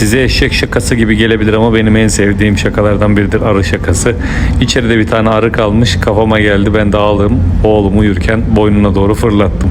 Size eşek şakası gibi gelebilir ama benim en sevdiğim şakalardan biridir arı şakası. İçeride bir tane arı kalmış kafama geldi ben de aldım oğlum uyurken boynuna doğru fırlattım.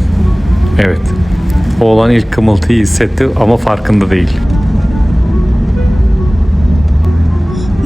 Evet. Oğlan ilk kımıltıyı hissetti ama farkında değil.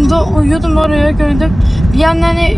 Da uyuyordum oraya gördüm. Bir yandan hani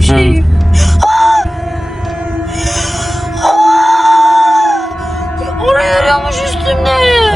şey Oraya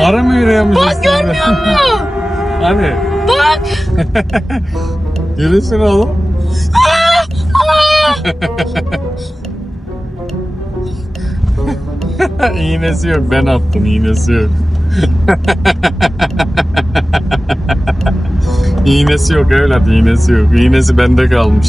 Ara mı yürüyormuş Bak üstünde? görmüyor musun? Hani? Bak. Yürüsün oğlum. iğnesi yok ben attım iğnesi yok. iğnesi yok evlat iğnesi yok. İğnesi bende kalmış.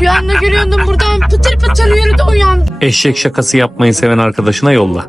Bir anda görüyordum buradan pıtır pıtır yürüdü uyandı. Eşek şakası yapmayı seven arkadaşına yolla.